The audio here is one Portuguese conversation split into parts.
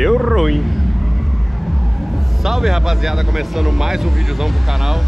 deu ruim. Salve rapaziada, começando mais um videozão pro canal.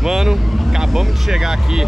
Mano, acabamos de chegar aqui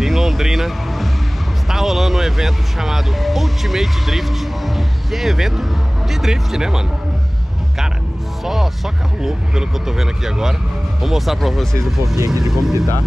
em Londrina. Está rolando um evento chamado Ultimate Drift, que é evento de drift, né, mano? Cara, só, só carro louco pelo que eu tô vendo aqui agora. Vou mostrar pra vocês um pouquinho aqui de como que tá.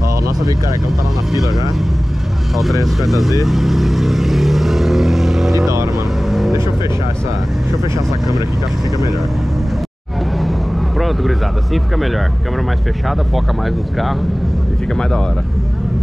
Ó, o nosso amigo carecão tá lá na fila já. Ó, o 350Z. Que da hora, mano. Deixa eu fechar essa. Deixa eu fechar essa câmera aqui que acho que fica melhor. Pronto, gurizada, assim fica melhor. Câmera mais fechada, foca mais nos carros e fica mais da hora.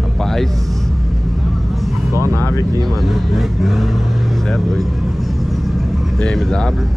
Rapaz, só nave aqui, mano. Você é doido. BMW,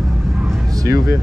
Silver.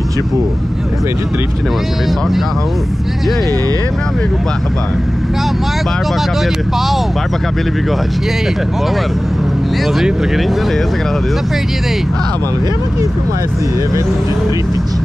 E tipo, vem de drift, né, mano? Você vê só carrão. E aí, meu amigo Barba? Camargo, Barba, cabelo, de pau. barba, cabelo e bigode. E aí, vamos mano. Beleza? Bozinho, tranquilinho? Beleza, graças a Deus. Tá perdido aí. Ah, mano, viemos aqui filmar esse evento de drift.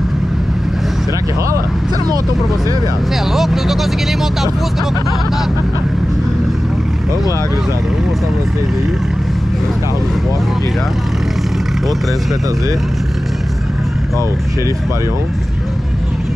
Será que rola? Você não montou um pra você, viado? Você é louco? Não tô conseguindo nem montar Fusca, vou montar. Vamos lá, gurizada. Vamos mostrar pra vocês aí. Os carros no box aqui já. O 350Z. Ó, o Xerife Barion.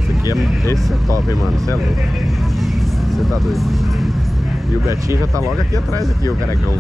Esse aqui é, esse é top, hein, mano. Você é louco. Você tá doido. E o Betinho já tá logo aqui atrás, aqui, o carecão.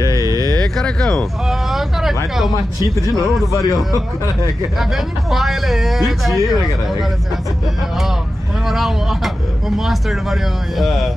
E aí, carecão? Ô, careca. Vai tomar tinta de novo do Barion, careca. Tá vendo empurrar ele aí. Mentira, careca. cara. Ó. Comemorar o, o Monster do Marião aí. Ah,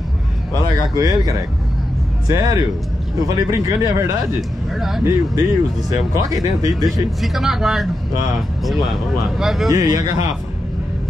vai largar com ele, careca? Sério? Eu falei brincando e é verdade? Verdade. Meu Deus do céu. Coloca aí dentro aí, deixa aí. Fica no aguardo. Ah, vamos lá, vamos lá. Vai ver E aí, a garrafa?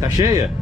Tá cheia?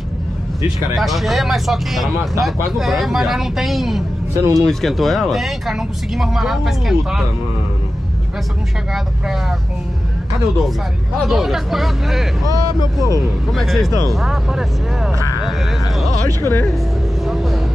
Ixi, careca. Tá cheia, mas só que. Tá na- tá nós- quase no é, branco, mas viado. nós não tem. Você não, não esquentou ela? Tem, cara, não conseguimos arrumar nada pra esquentar. Puta, mano. Se tivesse algum chegada pra. com. Cadê o Douglas? Sarinho. Fala, Douglas, Douglas. tá correto, Ô, meu povo, como é que vocês estão? Ah, apareceu. Ah, lógico, né?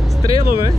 Estrela, né?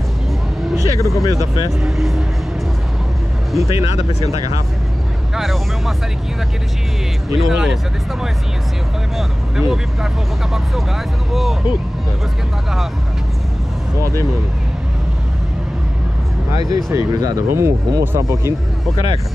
Chega no começo da festa. Não tem nada pra esquentar a garrafa. Cara, eu arrumei um maçariquinho daqueles de E não rolou? culinária, assim, ó, desse tamanhozinho assim. Eu falei, mano, devolvi pro cara, falou, vou acabar com o seu gás, eu não vou, Puta. eu vou esquentar a garrafa, cara. Foda, hein, mano? Mas é isso aí, gurizada. Vamos, vamos mostrar um pouquinho. Ô, careca,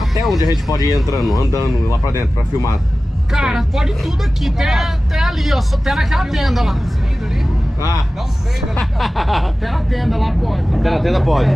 até onde a gente pode ir entrando, andando lá pra dentro pra filmar? Cara, pode tudo aqui. Até, até ali, ó. Só até naquela tenda lá. Um Ah! dá uns freios ali, cara. Até na tenda lá, pode. Até na tenda pode.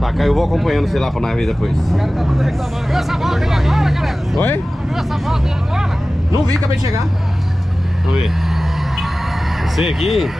Tá, cara, eu vou acompanhando você lá pra nave depois. Os caras tá tudo reclamando. Viu essa volta aí agora, galera? Oi? Viu essa volta aí agora? Não vi, acabei de chegar. Vamos ver. Você aqui?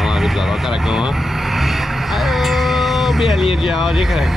Olha lá, gurizada, olha o caracão, ó. Aô, bielinha de áudio, hein, careca?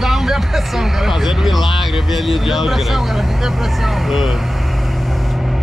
Dá uma pressão, cara. Fazendo milagre, bielinha de áudio, Depressão, careca. galera. Depressão.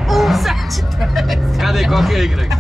Ah. 173. Cadê? Qual que é aí, careca?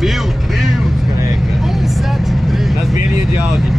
Mil, mil, careca. 173. Nas bielinhas de áudio.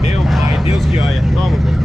Meu pai, Deus que olha. Toma, cara.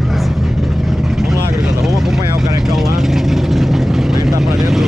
Vamos lá, gurizada. Vamos acompanhar o carecão lá. Ele tá pra dentro.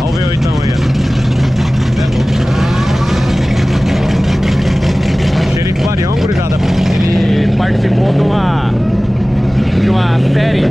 Olha o V8 aí, ó. É louco. Xerife Barião, gurizada. Ele participou de uma. De uma série.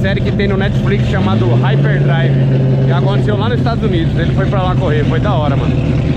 Série que tem no Netflix chamado Hyperdrive. Que aconteceu lá nos Estados Unidos. Ele foi pra lá correr. Foi da hora, mano.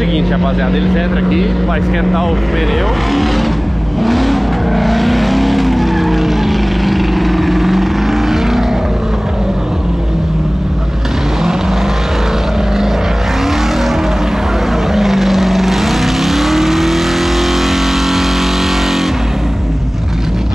seguinte, rapaziada, eles entram aqui, vai esquentar o pneu.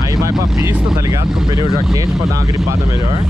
Aí vai pra pista, tá ligado? Com o pneu já quente pra dar uma gripada melhor.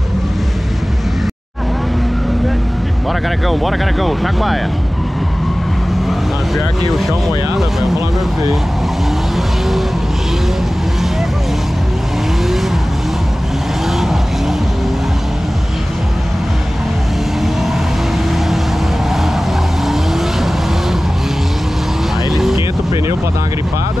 pra dar uma gripada.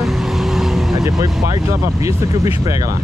Aí depois parte lá pra pista que o bicho pega lá.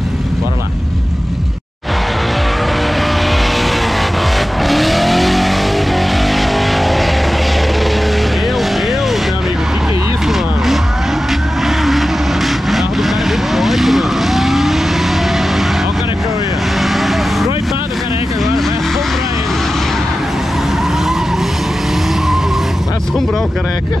assombrar o careca.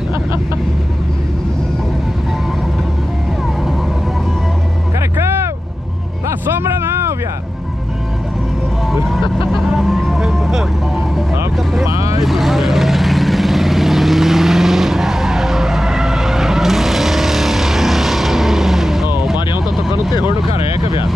Carecão! na sombra não, viado! Rapaz do o Marião tá tocando terror no careca, viado.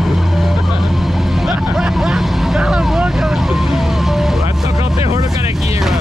Cala a boca! Vai tocar o terror no carequinha agora.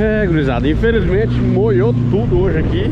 É, gurizada, infelizmente moiou tudo hoje aqui.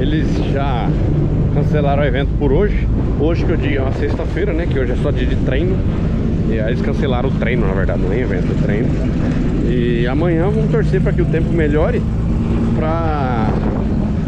Eles já cancelaram o evento por hoje. Hoje que eu digo é uma sexta-feira, né, que hoje é só dia de treino. E aí eles cancelaram o treino, na verdade, não é evento, é treino. E amanhã vamos torcer para que o tempo melhore Pra...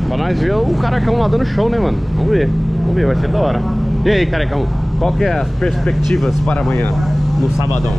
pra nós ver o Caracão lá dando show, né, mano? Vamos ver, vamos ver, vai ser da hora. E aí, Caracão, qual que é as perspectivas para amanhã, no sabadão?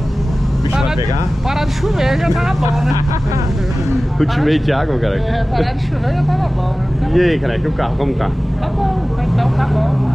Bicho vai pegar? Parar de chover já tava bom, né? Ultimate água, cara. É, parar de chover já tava bom, né? E aí, cara, que o carro, como tá? Tá bom, então tá bom.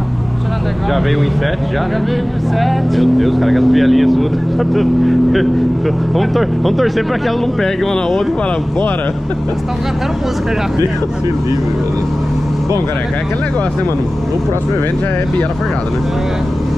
Legal. Já veio um 7 já, Já né? veio no set. Meu Deus, cara, que as vielinhas suas. vamos, tor vamos torcer pra que ela não pegue uma na outra e falar, bora. Eles estão cantando música já. Deus me livre, mano. Bom, careca, é aquele negócio, né, mano? O próximo evento já é biela forjada, né?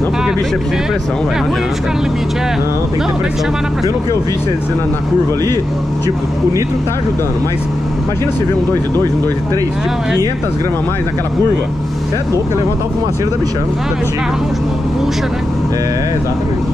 Não porque Ah, bicho tem é que preciso de pressão, velho. É não ruim adianta. ficar no limite, é. Não, tem que ter pressão. chamar na pressão. Pelo que eu vi você na, na curva ali, tipo, o nitro tá ajudando, mas imagina se vê um 2 e 2, um 2 e 3, Não, tipo, é. 500 gramas a mais naquela curva. Você é louco, é levantar o fumaceiro da bichana, Não, da o bexiga. carro não puxa, né? É, exatamente.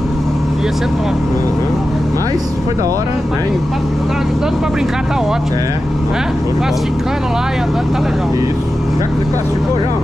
Ia ser top. Uhum. Mas foi da hora, né? Tá, tá dando pra brincar, tá ótimo. É, Né? Classificando lá e andando, tá legal. isso. Já você classificou já?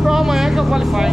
Então amanhã que eu qualify.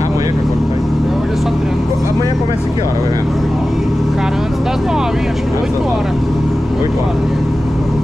Amanhã que agora faz. Hoje é só treino. Amanhã começa que hora o evento? Cara, antes das 9, hein? Acho que 8 horas. 8 horas.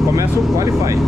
Começa o Qualify.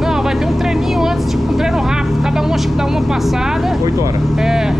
Não, vai ter um treininho antes, tipo um treino rápido. Cada um acho que dá uma passada. 8 horas. É.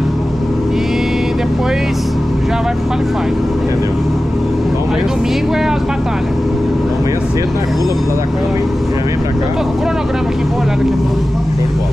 E depois já vai pro qualify. Entendeu? Então Aí domingo é as batalhas. Amanhã cedo nós pula lá da cama, hein? Já vem pra Eu tô cá. com o cronograma aqui, vou olhar daqui a pouco. Show de bola.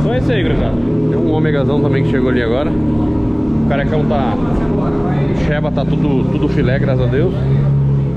Então é isso aí, gurizada. Tem um omegazão também que chegou ali agora. O carecão tá. O Sheba tá tudo, tudo filé, graças a Deus.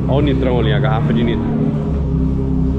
Olha o nitrão ali, a garrafa de nitro.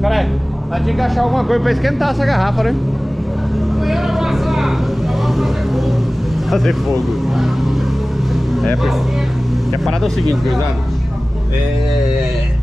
Careca, nós tinha que achar alguma coisa pra esquentar essa garrafa, né? Fazer fogo. É, porque a parada é o seguinte, gurizada. É.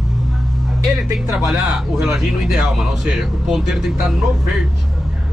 Ele tem que trabalhar o reloginho no ideal, mano. Ou seja, o ponteiro tem que estar no verde.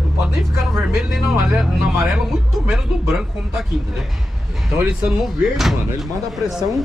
Não pode nem ficar no vermelho nem no amarelo, no amarelo muito menos no branco, como tá aqui, entendeu? Então ele estando no verde, mano, ele manda a pressão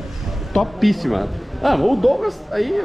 topíssima. Ah, o Douglas aí.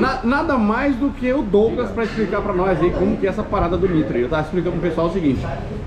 na- nada mais do que o Douglas pra explicar pra nós aí como que é essa parada do nitro. Eu tava explicando pro pessoal o seguinte: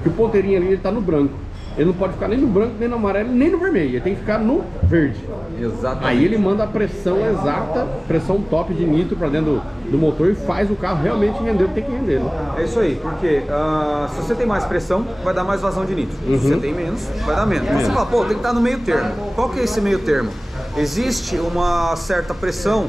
que o ponteirinho ali ele tá no branco. Ele não pode ficar nem no branco, nem no amarelo, nem no vermelho. Ele tem que ficar no verde. Exatamente. Aí ele manda a pressão exata, pressão top de nitro pra dentro do, do motor e faz o carro realmente render o que tem que render. Né? É isso aí, porque ah, se você tem mais pressão, vai dar mais vazão de nitro. Se você tem menos, vai dar menos. Então você fala, pô, tem que estar no meio termo. Qual que é esse meio termo? Existe uma certa pressão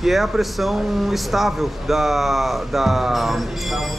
que é a pressão estável da, da-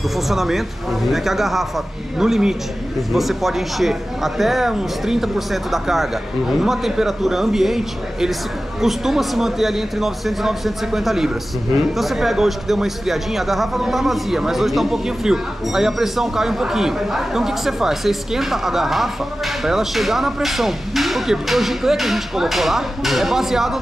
do funcionamento, né, que a garrafa, no limite, você pode encher até uns 30% da carga. Numa temperatura ambiente, ele se, costuma se manter ali entre 900 e 950 libras. Então você pega hoje que deu uma esfriadinha, a garrafa não está vazia, mas hoje está um pouquinho frio. Aí a pressão cai um pouquinho. Então o que, que você faz? Você esquenta a garrafa para ela chegar na pressão. Por quê? Porque o giclê que a gente colocou lá é baseado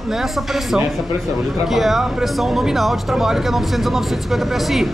nessa pressão Essa pressão de trabalho. que é a pressão nominal de trabalho, que é 900 a 950 PSI.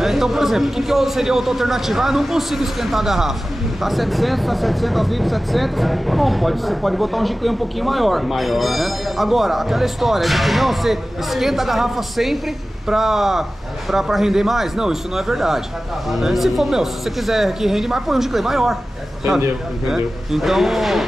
É, então, por exemplo, o que, que seria outra alternativa? Ah, eu não consigo esquentar a garrafa. Tá 700, tá 700 litros, 700. Bom, pode, você pode botar um giclê um pouquinho maior. Maior. né? Agora, aquela história de que não, você esquenta a garrafa sempre pra, pra, pra render mais. Não, isso não é verdade. né? Se for, meu, se você quiser que rende mais, põe um giclê maior. Sabe? Entendeu, entendeu. Né? Então,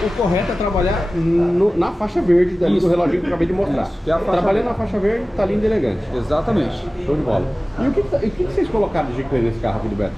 o correto é trabalhar no- na faixa verde dali Isso. do reloginho que eu acabei de mostrar. É Trabalhando na faixa verde, tá lindo e elegante. exatamente. Show de bola. E o que, o que vocês colocaram de giclê nesse carro aqui do Beto?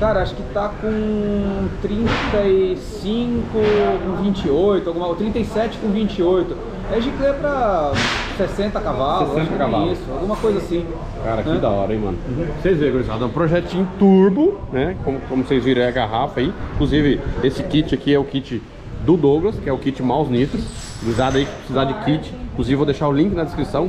Cara, acho que tá com 35 com 28, alguma, ou 37 com 28. É giclê pra 60 cavalos, 60 acho que é cavalos. isso, alguma coisa assim. Cara, que Né? da hora, hein, mano? Vocês viram, gurizada, é um projetinho turbo, né? Como, como vocês viram, é a garrafa aí. Inclusive, esse kit aqui é o kit do Douglas, que é o kit Mouse Nitro. Gurizada aí que precisar de kit. Inclusive, vou deixar o link na descrição.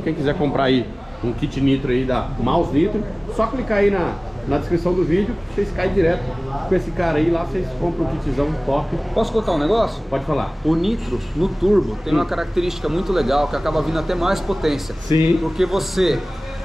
Quem quiser comprar aí um kit nitro aí da Mouse Nitro, só clicar aí na, na descrição do vídeo, vocês caem direto com esse cara aí. Lá vocês compram um kitzão top. Posso contar um negócio? Pode falar. O nitro no turbo tem uma característica muito legal que acaba vindo até mais potência. Sim. Porque você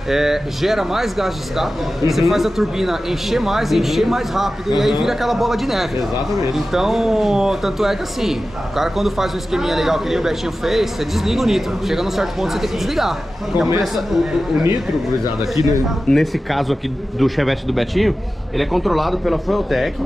é, gera mais gás de escape, você faz a turbina encher mais, encher mais rápido e aí vira aquela bola de neve. Exatamente. Então, tanto é que assim, o cara quando faz um esqueminha legal que nem o Betinho fez, você desliga o nitro. Chega num certo ponto você tem que desligar. Começa o, o- o nitro, gurizada, aqui ne- nesse caso aqui do Chevette do Betinho, ele é controlado pela Fueltech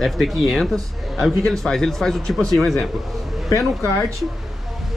FT500. Aí o que, que eles fazem? Eles fazem o tipo assim, um exemplo. Pé no kart,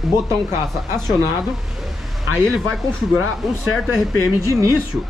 botão caça acionado, aí ele vai configurar um certo RPM de início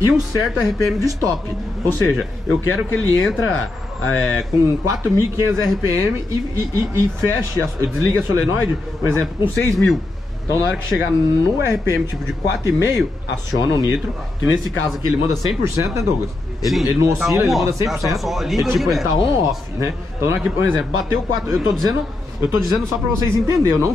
e um certo RPM de stop. Ou seja, eu quero que ele entra é, com 4.500 RPM e, e, e- e feche, a, desligue a solenoide, por exemplo, com 6.000. Então na hora que chegar no RPM tipo de 4,5, aciona o nitro, que nesse caso aqui ele manda 100%, né Douglas? Ele, Sim, ele não tá oscila, ele on, manda off, tá 100%. só- só ele, tipo, ele tá on-off, né? Então na hora que, por exemplo, bateu 4, eu tô dizendo, eu tô dizendo só pra vocês entenderem, eu não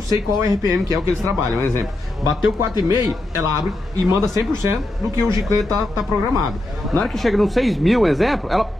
sei qual RPM que é o que eles trabalham, um exemplo. Bateu 4,5, ela abre e manda 100% do que o giclete tá, tá programado. Na hora que chega no 6 mil, exemplo, ela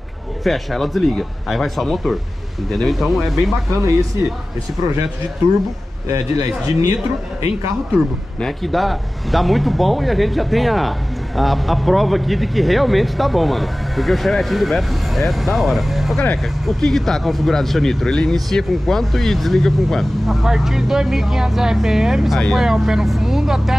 fecha, ela desliga. Aí vai só o motor. Entendeu? Então é bem bacana esse, esse projeto de turbo, é, de, de nitro em carro turbo, né? Que dá, dá muito bom e a gente já tem a, a, a prova aqui de que realmente tá bom, mano. Porque o chevetinho do Beto é da hora. Ô careca, o que que tá configurado o seu nitro? Ele inicia com quanto e desliga com quanto? A partir de 2.500 RPM, você põe ó. o pé no fundo até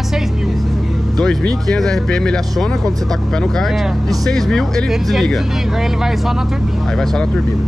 6.000. 2.500 RPM ele aciona quando você tá com o pé no kart É. e 6.000 ele, Ele desliga. Ele desliga, ele vai só na turbina. Aí vai só na turbina.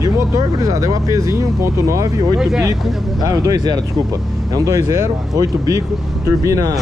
E o motor, gurizada, é um APzinho 1.9, 8 Dois zero. bico. Ah, um 2.0, desculpa. É um 2.0, 8 bico, turbina.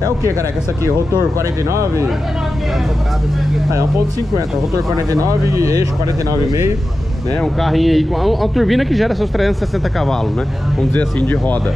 É o que, careca? Essa aqui, rotor 49. Ah, é 1.50, rotor 49, eixo 49,5. Né? Um carrinho aí com uma, turbina que gera seus 360 cavalos, né? Vamos dizer assim, de roda.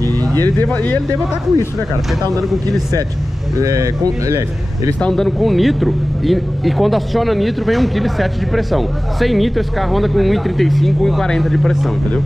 E, e ele deva, e ele deva estar com isso, né, cara? Porque ele tá andando com 1,7 kg. É, com, aliás, ele está andando com nitro e, e quando aciona nitro vem 1,7 kg de pressão. Sem nitro esse carro anda com 1,35, 1,40 de pressão, entendeu?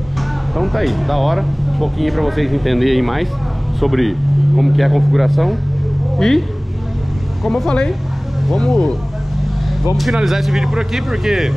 Então tá aí, da hora. Um pouquinho para vocês entenderem mais sobre como que é a configuração. E, como eu falei, vamos, vamos finalizar esse vídeo por aqui porque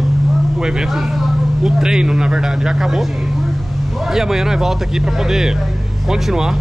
o evento, o treino na verdade já acabou. E amanhã nós volta aqui para poder continuar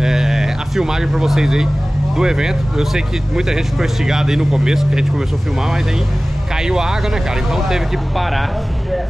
é, a filmagem para vocês aí do evento. Eu sei que muita gente ficou instigada aí no começo, que a gente começou a filmar, mas aí caiu a água, né, cara? Então teve que parar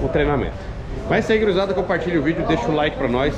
o treinamento. Mas segue, gurizada, compartilha o vídeo, deixa o like pra nós,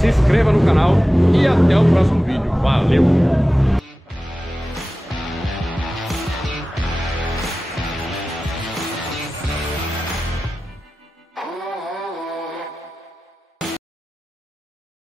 se inscreva no canal e até o próximo vídeo. Valeu!